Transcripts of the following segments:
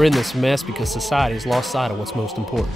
We're in this mess because society has lost sight of what's most important.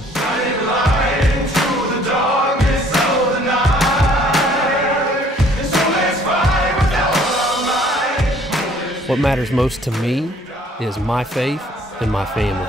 What matters most to me is my faith and my family.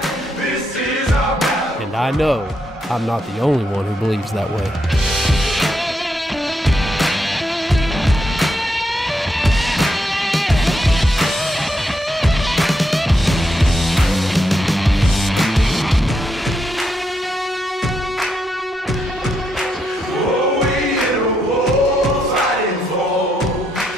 And I know I'm not the only one who believes that way.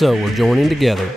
So we're joining together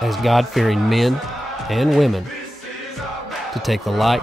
as God fearing men and women to take the light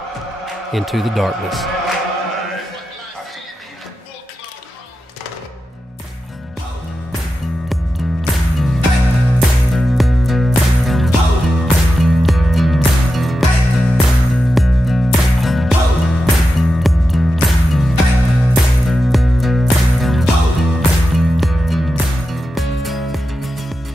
into the darkness.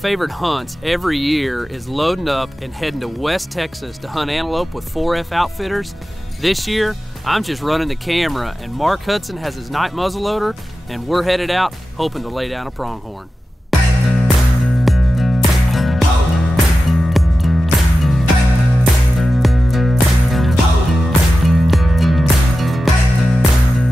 Favorite hunts every year is loading up and heading to West Texas to hunt antelope with 4F Outfitters. This year, I'm just running the camera and Mark Hudson has his Knight muzzleloader and we're headed out hoping to lay down a pronghorn.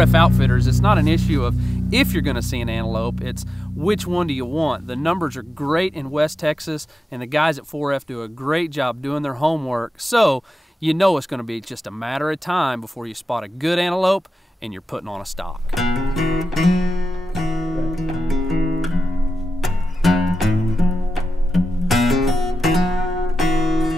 4F Outfitters, it's not an issue of if you're going to see an antelope, it's which one do you want. The numbers are great in West Texas, and the guys at 4F do a great job doing their homework. So you know it's going to be just a matter of time before you spot a good antelope and you're putting on a stock.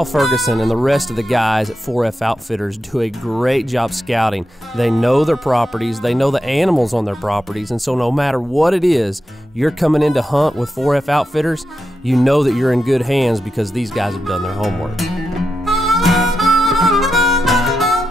Cal Ferguson and the rest of the guys at 4F Outfitters do a great job scouting. They know their properties, they know the animals on their properties, and so no matter what it is, you're coming in to hunt with 4F Outfitters, you know that you're in good hands because these guys have done their homework.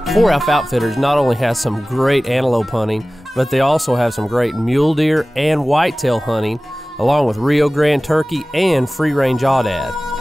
4F Outfitters not only has some great antelope hunting, but they also have some great mule deer and whitetail hunting, along with Rio Grande turkey and free range aoudad.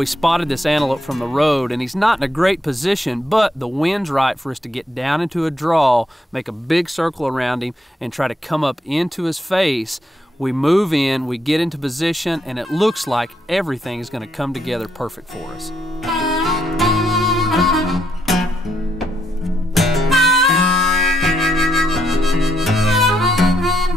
We spotted this antelope from the road, and he's not in a great position, but the wind's right for us to get down into a draw, make a big circle around him, and try to come up into his face. We move in, we get into position, and it looks like everything is going to come together perfect for us.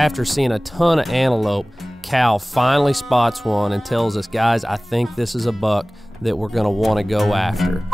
After seeing a ton of antelope, Cal finally spots one and tells us, guys, I think this is a buck that we're going to want to go after.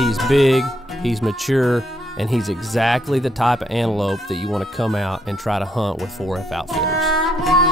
He's big, he's mature, and he's exactly the type of antelope that you want to come out and try to hunt with 4F outfitters.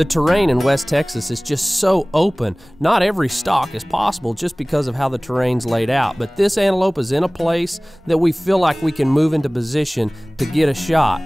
The terrain in West Texas is just so open. Not every stock is possible just because of how the terrain's laid out, but this antelope is in a place that we feel like we can move into position to get a shot.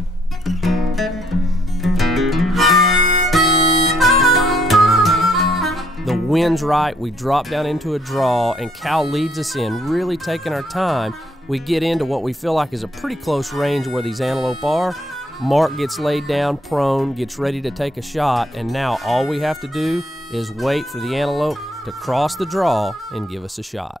Right, we drop down into a draw, and Cal leads us in, really taking our time. We get into what we feel like is a pretty close range where these antelope are. Mark gets laid down prone, gets ready to take a shot, and now all we have to do is wait for the antelope to cross the draw and give us a shot.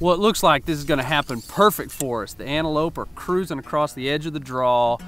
Well, it looks like this is going to happen perfect for us. The antelope are cruising across the edge of the draw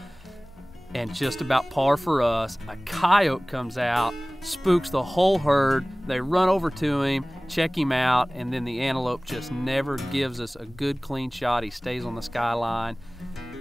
and just about par for us. A coyote comes out, spooks the whole herd. They run over to him, check him out, and then the antelope just never gives us a good clean shot. He stays on the skyline,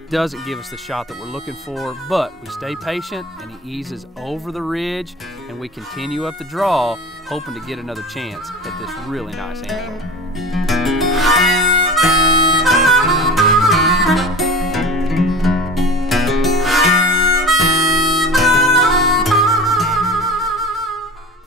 doesn't give us the shot that we're looking for, but we stay patient and he eases over the ridge and we continue up the draw, hoping to get another chance at this really nice antelope.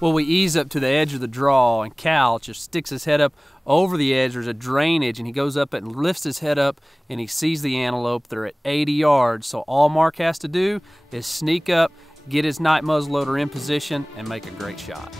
Well, we ease up to the edge of the draw, and Cal just sticks his head up over the edge. There's a drainage, and he goes up and lifts his head up, and he sees the antelope. They're at 80 yards, so all Mark has to do is sneak up, get his Knight muzzleloader in position, and make a great shot.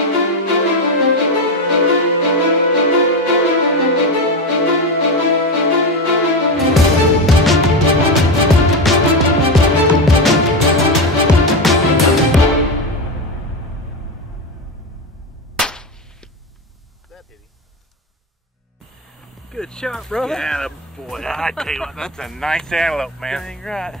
Boy, I tell you what, that's a nice antelope, man. Dang right.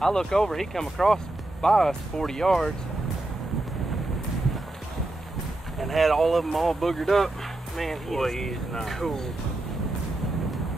I look over, he come across by us 40 yards and had all of them all boogered up. Man, he Boy, is he's nice. cool.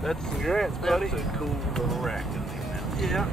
That's congrats, buddy. That's a cool little raccoon. Yeah.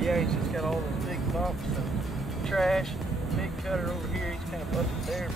Yeah, he's just got all those big bumps and trash. Big cutter over here, he's kind of busted there,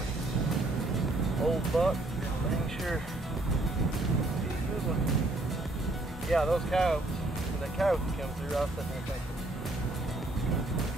but old buck, dang sure. He's a good one. Yeah, those coyotes, when that coyote come through, I was sitting there thinking,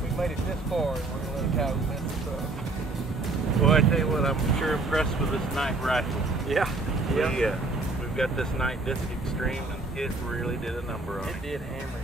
we made it this far and we're gonna let a coyote mess us up. Boy, I tell you what, I'm sure impressed with this Knight rifle. Yeah. We, uh, we've got this Knight Disc Extreme, and it really did a number on it. It did hammer,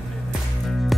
didn't it?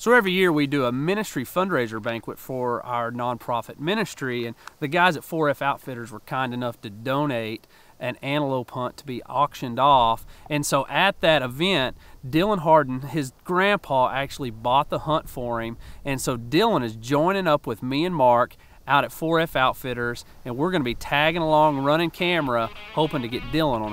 So every year we do a ministry fundraiser banquet for our nonprofit ministry, and the guys at 4F Outfitters were kind enough to donate an antelope hunt to be auctioned off. And so at that event, Dylan Harden, his grandpa actually bought the hunt for him. And so Dylan is joining up with me and Mark out at 4F Outfitters, and we're going to be tagging along, running camera, hoping to get Dylan on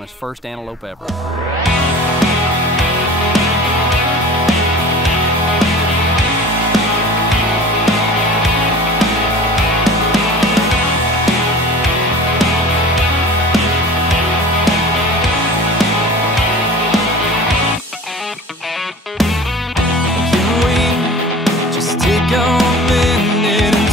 his first antelope ever.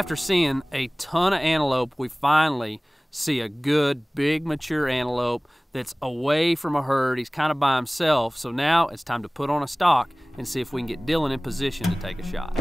After seeing a ton of antelope, we finally see a good, big, mature antelope that's away from a herd. He's kind of by himself. So now it's time to put on a stock and see if we can get Dylan in position to take a shot.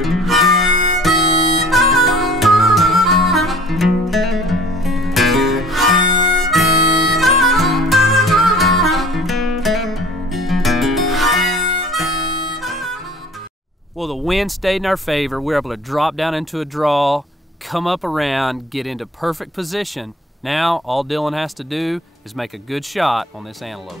Wind stayed in our favor. We were able to drop down into a draw, come up around, get into perfect position. Now, all Dylan has to do is make a good shot on this antelope.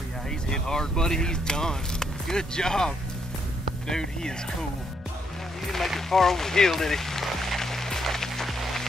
Oh, buddy. He's done. Good job. Dude, he is cool. He didn't make it far over the hill, did he?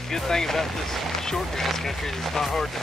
Good thing about this short grass country is it's not hard to.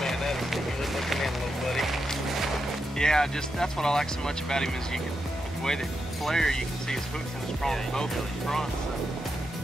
Man, that is a good looking antelope, buddy. Yeah, just that's what I like so much about him is you can the way they flare, you can see his hooks and his prongs both in the front. So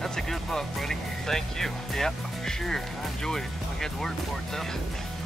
that's a good buck, buddy. Thank you. Yep, for sure. I enjoyed it. We had to work for it though.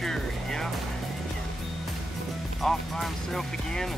Sure, yeah. Off by himself again.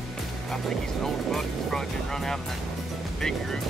I think he's an older buck. He's probably been run out of that big group.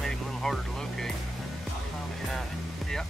Made him a little harder to locate. Yeah. Yep.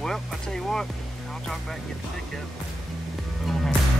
Well, I tell you what, I'll jog back and get the pickup.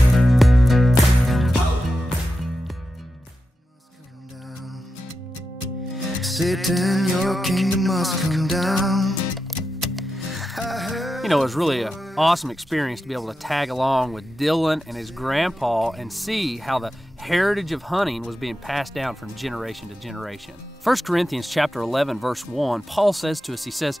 Awesome experience to be able to tag along with Dylan and his grandpa and see how the heritage of hunting was being passed down from generation to generation. 1 Corinthians chapter 11 verse 1, Paul says to us, he says,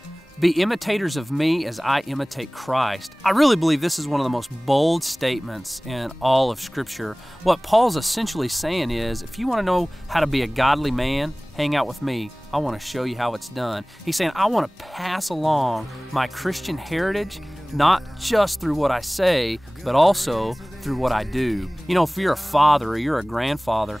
"Be imitators of me as I imitate Christ." I really believe this is one of the most bold statements in all of scripture. What Paul's essentially saying is, if you want to know how to be a godly man, hang out with me. I want to show you how it's done. He's saying, I want to pass along my Christian heritage, not just through what I say, but also through what I do. You know, if you're a father or you're a grandfather,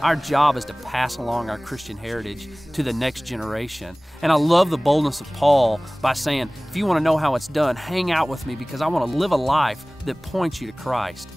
our job is to pass along our Christian heritage to the next generation. And I love the boldness of Paul by saying, if you want to know how it's done, hang out with me because I want to live a life that points you to Christ.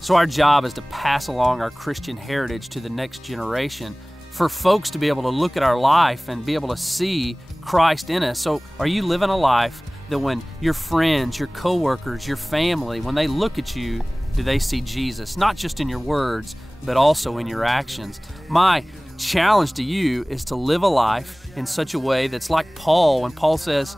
So, our job is to pass along our Christian heritage to the next generation for folks to be able to look at our life and be able to see Christ in us. So, are you living a life that when your friends, your coworkers, your family, when they look at you, do they see Jesus? Not just in your words, but also in your actions. My challenge to you is to live a life in such a way that's like Paul when Paul says,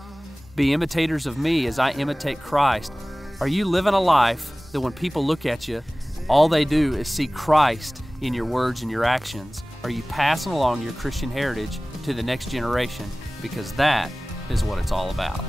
Be imitators of me as I imitate Christ. Are you living a life that when people look at you, all they do is see Christ in your words and your actions? Are you passing along your Christian heritage to the next generation? Because that is what it's all about.